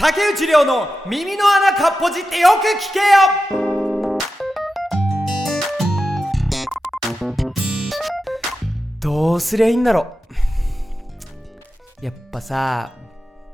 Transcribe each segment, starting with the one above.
竹内涼の耳の穴かっぽじってよく聞けよ。どうすりゃいいんだろう。やっぱさ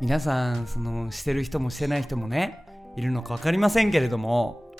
皆さんそのしてる人もしてない人もねいるのか分かりませんけれども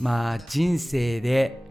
まあ人生で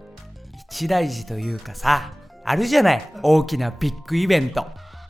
一大事というかさあるじゃない。大きなビッグイベント。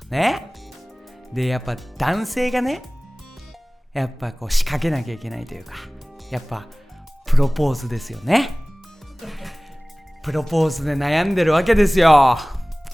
ね。でやっぱ男性がねやっぱこう仕掛けなきゃいけないというかやっぱプロポーズですよね。プロポーズで悩んでるわけですよ。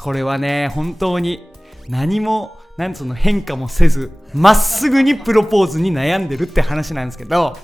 これはね本当に何もなんその変化もせずまっすぐにプロポーズに悩んでるって話なんですけど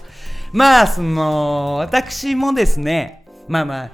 まあその私もですねまあまあ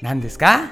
何ですか？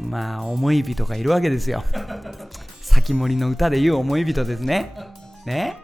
まあ思い人がいるわけですよ。先森の歌で言う思い人ですね。ね？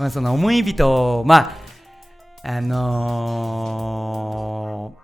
まあその思い人をまああのー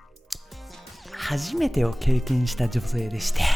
初めてを経験した女性でして。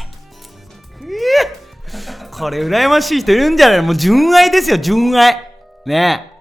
これ羨ましい人いるんじゃない？もう純愛ですよ純愛。ね。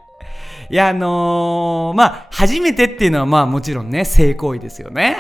いやあのー、まあ初めてっていうのはまあもちろんね性行為ですよね。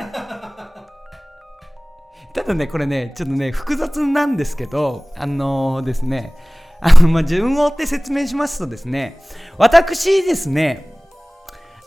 ただねこれねちょっとね複雑なんですけどあのー、ですねあのまあ順を追って説明しますとですね私ですね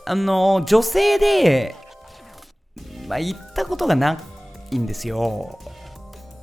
あの、女性でまあ言ったことがないんですよ。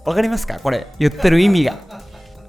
わかりますか？これ言ってる意味が。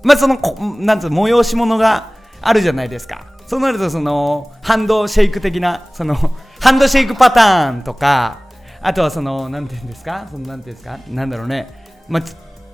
まあそのなんつう催し物があるじゃないですか。そうなるとそのハンドシェイク的なそのハンドシェイクパターンとかあとはそのなんていうんですか？そのなんていうんですか？なんだろうね。まあ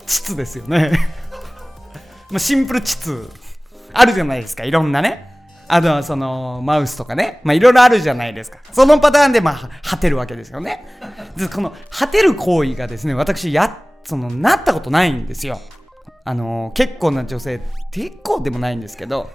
膣ですよね。まあシンプル膣あるじゃないですかいろんなね。あとはそのマウスとかね。まあいろいろあるじゃないですか。そのパターンでまあ果てるわけですよね。でこの果てる行為がですね私やそのなったことないんですよ。あの結構な女性結構でもないんですけど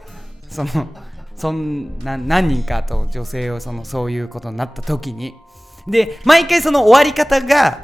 そのそんな何人かと女性をそのそういうことになった時に。で毎回その終わり方が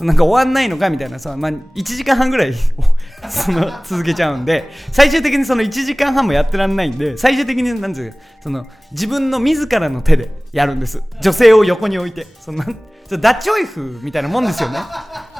なんか終わんないのかみたいなその、まあ、1時間半ぐらい その続けちゃうんで最終的にその1時間半もやってらんないんで最終的になんいうその自分の自らの手でやるんです。女性を横に置いて。そのダッチオイフみたいなもんですよね。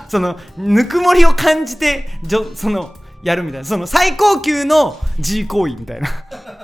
そのぬくもりを感じてじょそのやるみたいな。その最高級の G 行為みたいな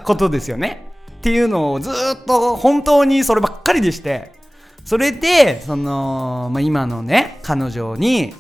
ことですよね。っていうのをずっと本当にそればっかりでして。それでその、まあ、今のね彼女に、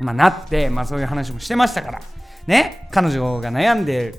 まあ、なって、まあ、そういう話もしてましたから。ね彼女が悩んで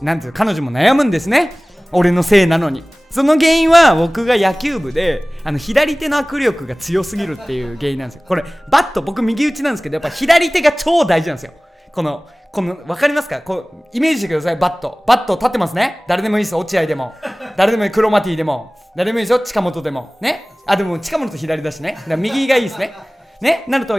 なんていう彼女も悩むんですね。俺のせいなのに。その原因は僕が野球部であの左手の握力が強すぎるっていう原因なんですよ。これバット僕右打ちなんですけどやっぱ左手が超大事なんですよ。このこの分かりますか？こうイメージしてください。バット。バット立ってますね。誰でもいいです落合でも。誰でもいいクロマティでも。誰でもいいですよ。近本でも。ね？あでも近本と左だしね。だ右がいいですね。ね？なると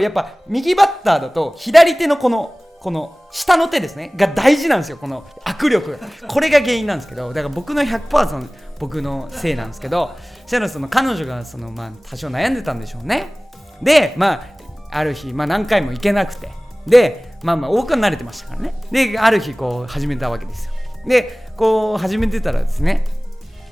やっぱ右バッターだと左手のこのこの下の手ですね。が大事なんですよ。この握力。これが原因なんですけどだから僕の100%僕のせいなんですけどそしたらその彼女がそのまあ多少悩んでたんでしょうね。でまあある日まあ何回も行けなくて。でまあまあ多くは慣れてましたからね。である日こう始めたわけですよ。でこう始めてたらですね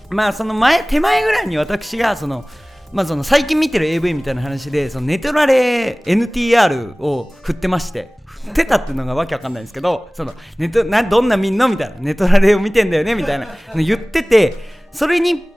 まあその前手前ぐらいに私がそのまあ、その最近見てる AV みたいな話でそのネトラレ NTR を振ってまして振ってたっていうのがわけわかんないんですけどそのネトなどんな見んのみたいなネトラレを見てんだよねみたいな言っててそれに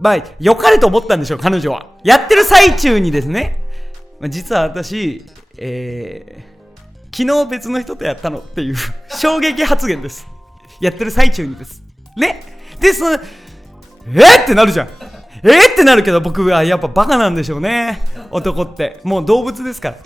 まあ良かれと思ったんでしょう彼女は。やってる最中にですね、まあ、実は私、えー、昨日別の人とやったのっていう 衝撃発言です。やってる最中にです。ね。でそのえー、ってなるじゃん。えー、ってなるけど僕はやっぱバカなんでしょうね。男って。もう動物ですから。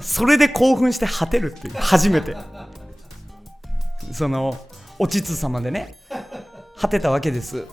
それで興奮して果てるっていう。初めて。そのおちつ様でね。果てたわけです。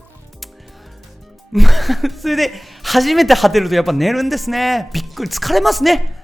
それで初めて果てるとやっぱ寝るんですね。びっくり。疲れますね。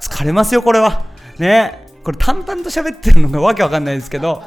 疲れますよこれは。ね。これ淡々と喋ってるのがわけわかんないですけど。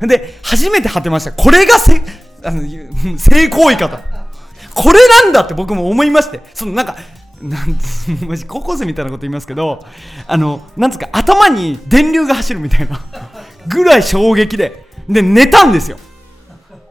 で初めて果てました。これがせあの性行為かと。これなんだって僕も思いまして。そのなんかなん マジ高校生みたいなこと言いますけど。あのなんつうか頭に電流が走るみたいな。ぐらい衝撃で。で寝たんですよ。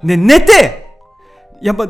で寝てやっぱ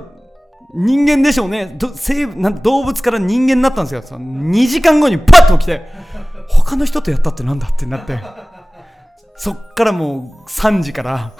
人間でしょうね。生なん動物から人間になったんですよ。その2時間後にパッと起きて他の人とやったってなんだってなって。そっからもう3時から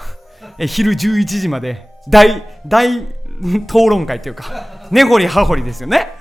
昼11時まで大大討論会というか根掘り葉掘りですよね。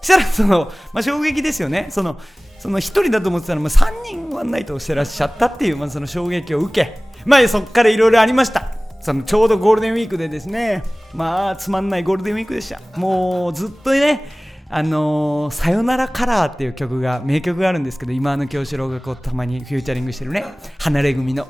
そしたらその、まあ、衝撃ですよね。そのその1人だと思ってたら、まあ、3人ワンナイトをしてらっしゃったっていう、まあ、その衝撃を受けまあそっからいろいろありました。そのちょうどゴールデンウィークでですねまあつまんないゴールデンウィークでした。もうずっとねあのー、さよならカラーっていう曲が名曲があるんですけど忌野清志郎がこうたまにフューチャリングしてるねハナレグミの。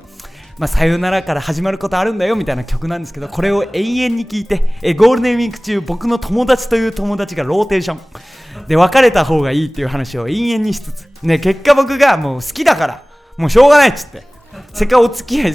まあ、さよならから始まることあるんだよみたいな曲なんですけどこれを永遠に聴いてえゴールデンウィーク中僕の友達という友達がローテーション。で別れた方がいいっていう話を永遠にしつつ、ね、結果僕がもう好きだからもうしょうがないっつって。せっかくお付き合い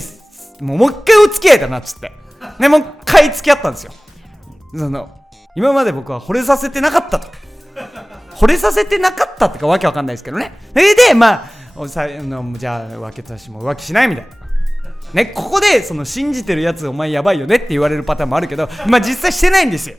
もうもう一回お付き合いだなっつって。でもう一回付き合ったんですよ。その今まで僕は惚れさせてなかったと。惚れさせてなかったってかわけわかんないですけどね。それでまあおさのじゃあ浮気たしも浮気しないみたいな。ねここでその信じてるやつお前やばいよねって言われるパターンもあるけどまあ実際してないんですよ。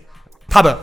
多分。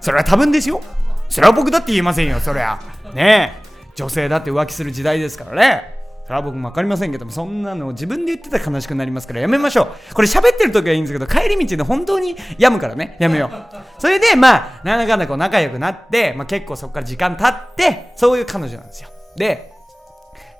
それは多分ですよ。それは僕だって言いませんよそりゃ。ね。え女性だって浮気する時代ですからね。それは僕も分かりませんけどもそんなの自分で言ってたら悲しくなりますからやめましょう。これ喋ってる時はいいんですけど帰り道で本当に病むからね。やめよう。それでまあなんだかんだこう仲良くなって、まあ、結構そこから時間経ってそういう彼女なんですよ。で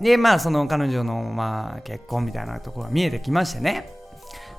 でまあその彼女のまあ結婚みたいなところが見えてきましてね。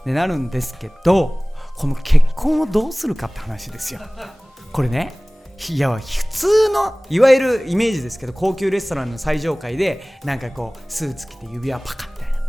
でなるんですけどこの結婚をどうするかって話ですよ。これねいや普通のいわゆるイメージですけど高級レストランの最上階でなんかこうスーツ着て指輪パカみたいな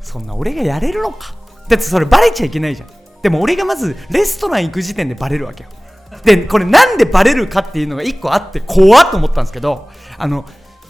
そんな俺がやれるのか？だってそれバレちゃいけないじゃん。でも俺がまずレストラン行く時点でバレるわけよ。でこれなんでバレるかっていうのが1個あって怖っと思ったんですけどあの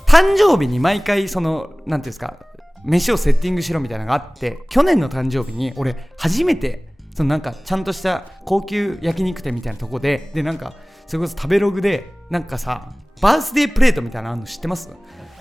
誕生日に毎回その何ていうんですか飯をセッティングしろみたいなのがあって去年の誕生日に俺初めてそのなんかちゃんとした高級焼肉店みたいなとこででなんかそれこそ食べログでなんかさバースデープレートみたいなのあるの知ってます？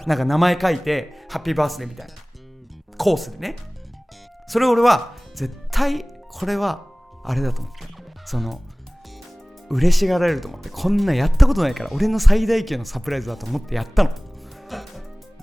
なんか名前書いてハッピーバースデーみたいな。コースでね。それ俺は絶対これはあれだと思ってその嬉しがられると思ってこんなやったことないから俺の最大級のサプライズだと思ってやったの。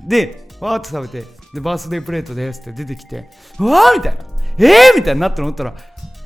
でわーって食べてでバースデープレートですって出てきてわーみたいな。えーみたいになったの思ったら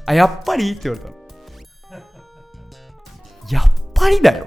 あやっぱり？って言われたの。やっぱりだよ。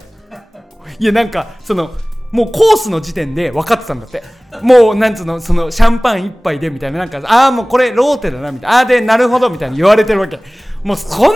いやなんかそのもうコースの時点で分かってたんだって。もうなんつうのそのシャンパン一杯でみたいななんかああもうこれローテだなみたいな。ああでなるほどみたいに言われてるわけ。もうそんな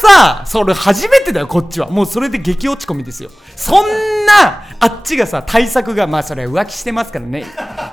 さそれ初めてだよこっちはもうそれで激落ち込みですよそんなあっちがさ対策がまあそれ浮気してますからね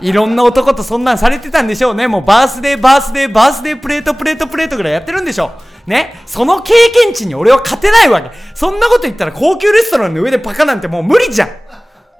いろんな男とそんなんされてたんでしょうねもうバースデーバースデーバースデープレートプレートプレートぐらいやってるんでしょうね、その経験値に俺は勝てないわけ。そんなこと言ったら高級レストランの上でパカなんてもう無理じゃん。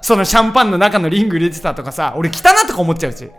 そのシャンパンの中のリング入れてたとかさ、俺汚なとか思っちゃうし。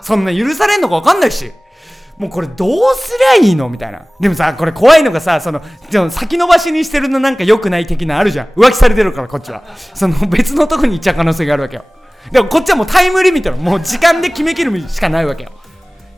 そんな許されんのか分かんないし。もうこれどうすりゃいいの？みたいな。でもさ、これ怖いのがさ、その、先延ばしにしてるのなんか良くない的なあるじゃん。浮気されてるから、こっちは。その別のとこに行っちゃう可能性があるわけよ。でもこっちはもうタイムリミットの、もう時間で決めきるしかないわけよ。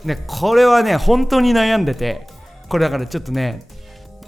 で、これはね、本当に悩んでて、これだからちょっとね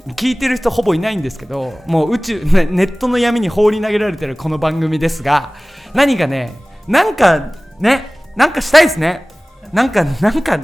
聞いてる人ほぼいないんですけどもう宇宙ネットの闇に放り投げられてるこの番組ですが何かねなんかねなんかしたいですねなんかなんか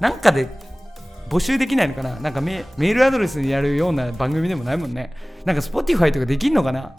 なんかで募集できないのかな？なんかメールアドレスにやるような番組でもないもんね。なんか Spotify とかできんのかな？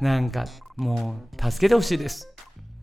なんかもう助けてほしいです。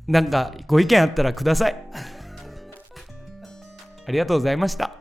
なんかご意見あったらください。ありがとうございました。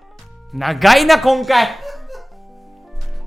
長いな今回。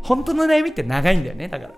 本当の悩みって長いんだよねだから。